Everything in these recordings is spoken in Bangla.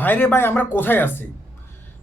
ভাইরে ভাই, আমরা কোথায় আছি?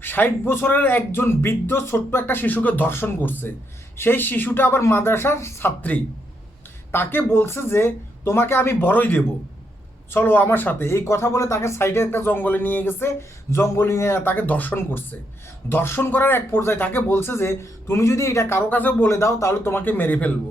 ষাট বছরের একজন বৃদ্ধ ছোট্ট একটা শিশুকে ধর্ষণ করছে। সেই শিশুটা আবার মাদ্রাসার ছাত্রী। তাকে বলছে যে, তোমাকে আমি বড়ই দেব। চলো আমার সাথে। এই কথা বলে তাকে সাইডে একটা জঙ্গলে নিয়ে গেছে। জঙ্গলে নিয়ে তাকে দর্শন করছে। দর্শন করার এক পর্যায়ে তাকে বলছে যে, তুমি যদি এটা কারও কাছে বলে দাও, তাহলে তোমাকে মেরে ফেলব।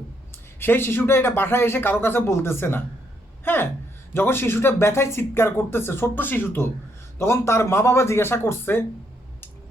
সেই শিশুটা এটা বাসায় এসে কারও কাছে বলতেছে না। হ্যাঁ যখন শিশুটা ব্যথায় চিৎকার করতেছে, ছোট্ট শিশু তো তখন তার মা বাবা জিজ্ঞাসা করছে,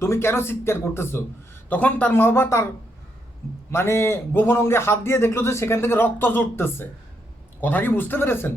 তুমি কেন চিৎকার করতেছো? তখন তার মা বাবা তার মানে গোপন অঙ্গে হাত দিয়ে দেখল যে সেখান থেকে রক্ত জড়তেছে কথা কি বুঝতে পেরেছেন?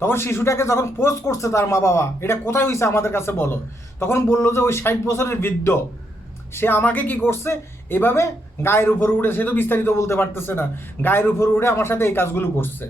তখন শিশুটাকে যখন পোস্ট করছে তার মা বাবা এটা কোথায় হয়েছে আমাদের কাছে বলো? তখন বলল যে, ওই ষাট বছরের বৃদ্ধ। সে আমাকে কি করছে? এভাবে গায়ের উপর উঠে সে তো বিস্তারিত বলতে পারতেছে না, গায়ের উপর উঠে আমার সাথে এই কাজগুলো করছে।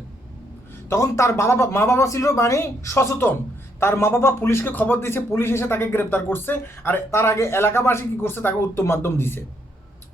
তখন তার বাবা মা বাবা ছিল মানে সচেতন। তার মা বাবা পুলিশকে খবর দিয়েছে, পুলিশ এসে তাকে গ্রেপ্তার করছে আর তার আগে এলাকাবাসী কি করছে তাকে উত্তম মাধ্যম দিছে।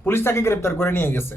পুলিশ তাকে গ্রেপ্তার করে নিয়ে গেছে।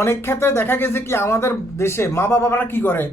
অনেক ক্ষেত্রে দেখা গেছে কি আমাদের দেশে মা বাবারা কি করে,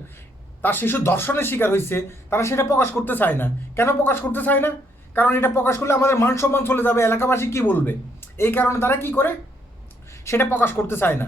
তার শিশু ধর্ষণের শিকার হয়েছে তারা সেটা প্রকাশ করতে চায় না। কেন প্রকাশ করতে চায় না? কারণ এটা প্রকাশ করলে আমাদের মান সম্মান চলে যাবে, এলাকাবাসী কি বলবে? এই কারণে তারা কি করে, সেটা প্রকাশ করতে চায় না।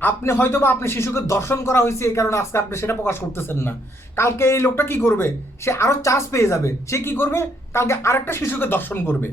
আপনি হয়তো বা আপনি শিশুকে দর্শন করা হয়েছে, এই কারণে আজকে আপনি সেটা প্রকাশ করতেছেন না। কালকে এই লোকটা কি করবে? সে আরও চান্স পেয়ে যাবে। সে কি করবে? কালকে আরেকটা শিশুকে দর্শন করবে।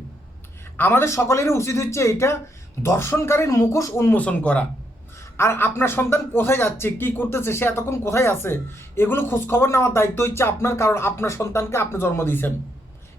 আমাদের সকলেরই উচিত হচ্ছে এটা দর্শনকারীর মুখোশ উন্মোচন করা। আর আপনার সন্তান কোথায় যাচ্ছে, কি করতেছে, সে এতক্ষণ কোথায় আছে, এগুলো খোঁজখবর নেওয়ার দায়িত্ব হচ্ছে আপনার, কারণ আপনার সন্তানকে আপনি জন্ম দিয়েছেন।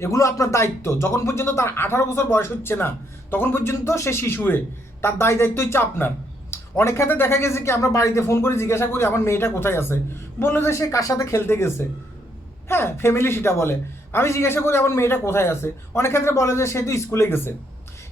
এগুলো আপনার দায়িত্ব। যখন পর্যন্ত তার আঠারো বছর বয়স হচ্ছে না, তখন পর্যন্ত সে শিশুয়ে তার দায় দায়িত্ব হচ্ছে আপনার। অনেক ক্ষেত্রে দেখা গেছে কি, আমরা বাড়িতে ফোন করে জিজ্ঞাসা করি, আমার মেয়েটা কোথায় আছে? বলল যে সে কার সাথে খেলতে গেছে। হ্যাঁ ফ্যামিলি সেটা বলে। আমি জিজ্ঞাসা করি, আমার মেয়েটা কোথায় আছে? অনেক ক্ষেত্রে বলে যে, সে তো স্কুলে গেছে।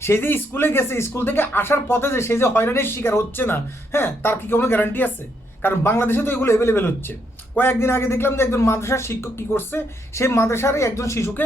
সে যে স্কুলে গেছে, স্কুল থেকে আসার পথে যে সে যে হয়রানির শিকার হচ্ছে না হ্যাঁ তার কি কোনো গ্যারান্টি আছে? কারণ বাংলাদেশে তো এগুলো অ্যাভেলেবেল হচ্ছে। কয়েকদিন আগে দেখলাম যে একজন মাদ্রাসার শিক্ষক কি করছে? সেই মাদ্রাসারই একজন শিশুকে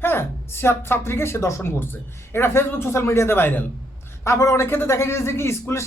হ্যাঁ ছাত- ছাত্রীকে সে দর্শন করছে। এটা ফেসবুক সোশ্যাল মিডিয়াতে ভাইরাল তারপরে অনেক ক্ষেত্রে দেখা গেছে কি, স্কুলের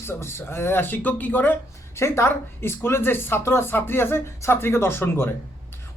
শিক্ষক কি করে? সেই তার স্কুলের যে ছাত্র, ছাত্রী আছে, ছাত্রীকে দর্শন করে।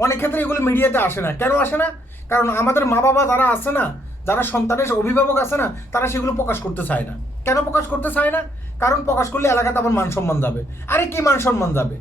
অনেক ক্ষেত্রে এগুলো মিডিয়াতে আসে না। কেন আসে না? কারণ আমাদের মা বাবা যারা আছে না, যারা সন্তানের অভিভাবক আছে না, তারা সেগুলো প্রকাশ করতে চায় না। কেন প্রকাশ করতে চায় না? কারণ প্রকাশ করলে এলাকাতে আমার মান সম্মান যাবে। আরে কি মান সম্মান যাবে?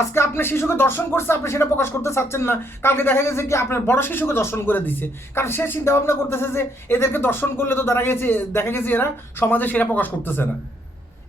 আজকে আপনার শিশুকে দর্শন করছে, আপনি সেটা প্রকাশ করতে চাচ্ছেন না। কালকে দেখা গেছে কি আপনার বড় শিশুকে দর্শন করে দিছে। কারণ সে চিন্তা ভাবনা করতেছে যে এদেরকে দর্শন করলে তো দেখা গেছে দেখা গেছে এরা সমাজে সেটা প্রকাশ করতেছে না।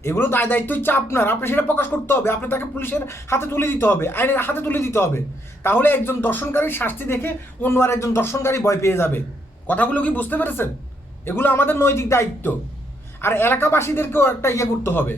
এগুলো দায় দায়িত্ব হচ্ছে আপনার। আপনি সেটা প্রকাশ করতে হবে। আপনি তাকে পুলিশের হাতে তুলে দিতে হবে, আইনের হাতে তুলে দিতে হবে। তাহলে একজন দর্শনকারী শাস্তি দেখে অন্য আর একজন দর্শনকারী ভয় পেয়ে যাবে। কথাগুলো কি বুঝতে পেরেছেন? এগুলো আমাদের নৈতিক দায়িত্ব। আর এলাকাবাসীদেরকেও একটা ইয়ে করতে হবে।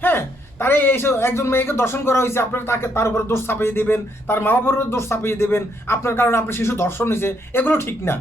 হ্যাঁ? তারে এইসব একজন মেয়েকে দর্শন করা হয়েছে, আপনার তাকে তার উপরে দোষ চাপিয়ে দেবেন, তার মা বাবার উপরে দোষ চাপিয়ে দেবেন, আপনার কারণে আপনার শিশু দর্শন হয়েছে, এগুলো ঠিক না।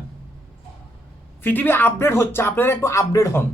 পৃথিবী আপডেট হচ্ছে, আপনারা একটু আপডেট হন।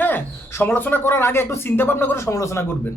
হ্যাঁ সমালোচনা করার আগে একটু চিন্তা ভাবনা করে সমালোচনা করবেন।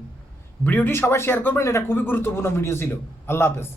ভিডিওটি সবাই শেয়ার করবেন, এটা খুবই গুরুত্বপূর্ণ ভিডিও ছিল। আল্লাহ হাফেজ।